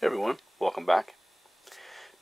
Hey everyone, welcome back.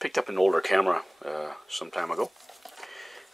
Picked up an older camera uh, some time ago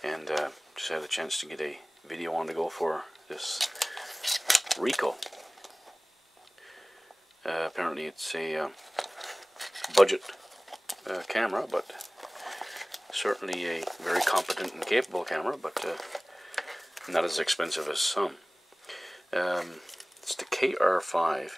and uh, just had a chance to get a video on to go for this Ricoh. Uh, apparently it's a uh, budget uh, camera but certainly a very competent and capable camera but uh, not as expensive as some. Um, it's the KR5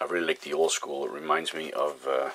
I really like the old school. It reminds me of, uh,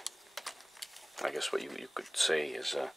I guess what you, you could say is uh,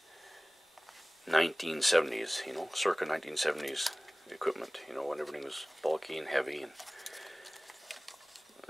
1970s, you know, circa 1970s equipment, you know, when everything was bulky and heavy and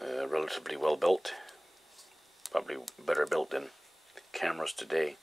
uh, relatively well built. Probably better built than cameras today.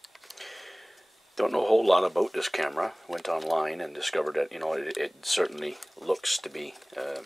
Don't know a whole lot about this camera. Went online and discovered that, you know, it, it certainly looks to be, uh,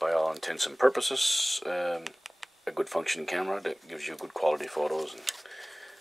by all intents and purposes, um, a good functioning camera that gives you good quality photos and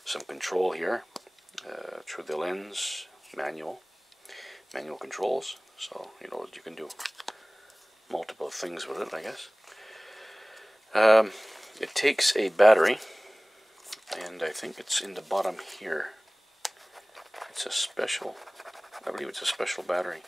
some control here uh, through the lens manual manual controls. So you know you can do multiple things with it I guess. Um, it takes a battery and I think it's in the bottom here. It's a special I believe it's a special battery.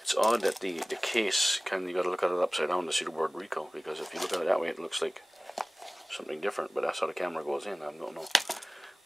It's odd that the, the case, kind of, you got to look at it upside down to see the word Ricoh, because if you look that way, it looks like something different, but that's how the camera goes in. I don't know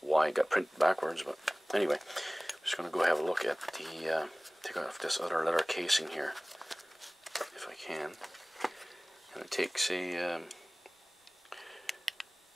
why it got printed backwards, but anyway, I'm just going to go have a look at the, uh, take off this other leather casing here, if I can. And it takes a um,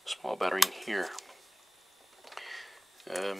small battery in here. Um,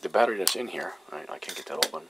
the battery that's in here, I, I can't get that open.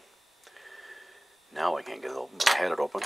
Now I can't get it open, I had it open.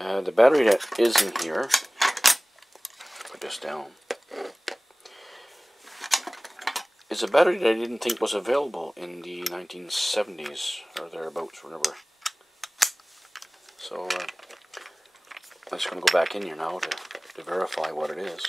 Uh, the battery that is in here, put this down, is a battery that I didn't think was available in the 1970s or thereabouts, whatever. So uh, I'm just going to go back in here now to, to verify what it is.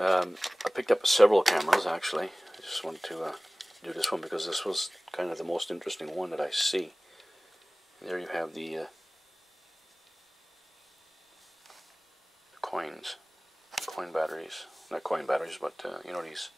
Um, I picked up several cameras actually. I just wanted to uh, do this one because this was kind of the most interesting one that I see. There you have the, uh, coins, coin batteries. Not coin batteries, but uh, you know these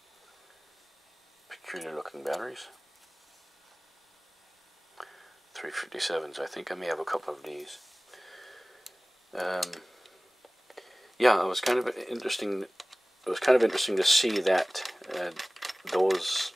peculiar looking batteries. 357s. I think I may have a couple of these. Um, yeah, it was kind of interesting it was kind of interesting to see that uh, those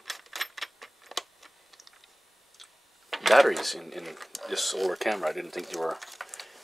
batteries in, in this solar camera, I didn't think they were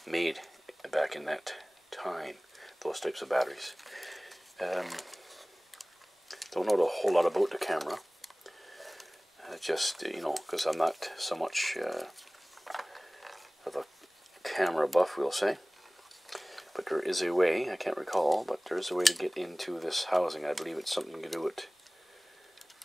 made back in that time, those types of batteries. Um, don't know a whole lot about the camera. Uh, just, you know, because I'm not so much uh, of a camera buff, we'll say. But there is a way, I can't recall, but there is a way to get into this housing. I believe it's something to do with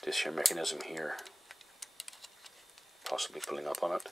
this here mechanism here. Possibly pulling up on it.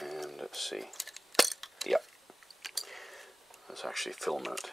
And let's see. Yep. Let's actually film it.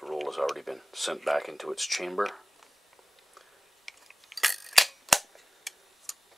The roll has already been sent back into its chamber.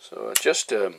So just um,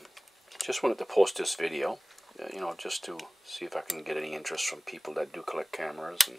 just wanted to post this video uh, you know, just to see if I can get any interest from people that do collect cameras and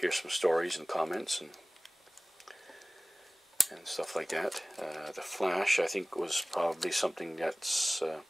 hear some stories and comments and and stuff like that. Uh, the flash, I think, was probably something that's uh,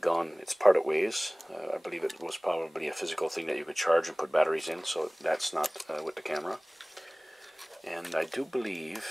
gone its part of ways. Uh, I believe it was probably a physical thing that you could charge and put batteries in, so that's not uh, with the camera. And I do believe,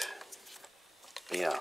yeah,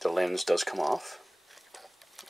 the lens does come off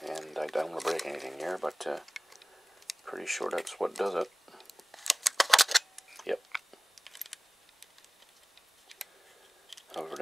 and I don't want to break anything here, but uh, pretty sure that's what does it.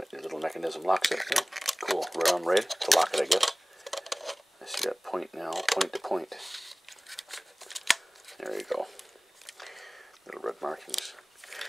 However, that little mechanism locks it. Cool. Red on red to lock it, I guess. I see that point now, point to point. There you go. Little red markings.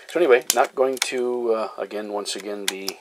So anyway, not going to, uh, again, once again, be,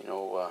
you know, uh,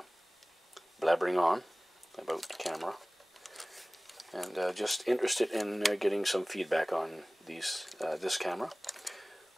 blabbering on about the camera and uh, just interested in uh, getting some feedback on these uh, this camera.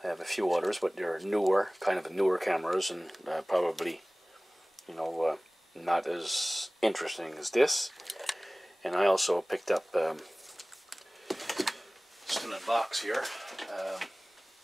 I have a few others, but they're newer, kind of newer cameras, and uh, probably, you know, uh, not as interesting as this. And I also picked up um, still in a box here um,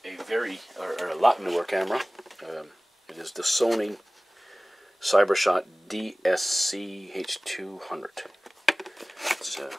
a very or, or, a lot newer camera. Um, it is the Sony CyberShot DSC-H200. It's uh,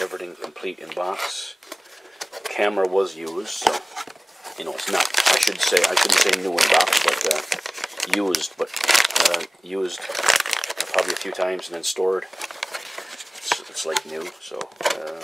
everything complete in box. Camera was used, so you know it's not. I should say I shouldn't say new in box, but uh, used, but uh, used probably a few times and then stored. It's, it's like new, so uh,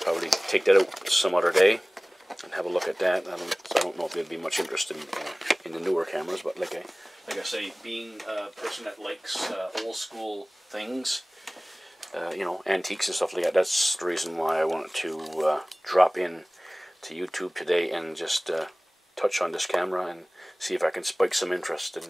probably take that out some other day and have a look at that. I don't, I don't know if there'd be much interest in uh, in the newer cameras, but like I like I say, being a person that likes uh, old school things, uh, you know, antiques and stuff like that. That's the reason why I wanted to uh, drop in to YouTube today and just uh, touch on this camera and see if I can spike some interest and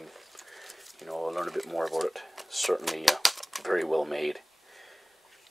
you know learn a bit more about it. Certainly, uh, very well made.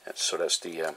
That's, so that's the, uh,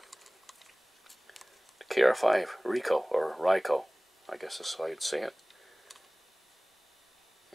the KR5 Rico or Ryco, I guess that's how you'd say it.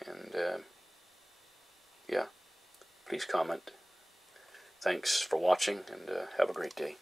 And uh, yeah, please comment. Thanks for watching and uh, have a great day.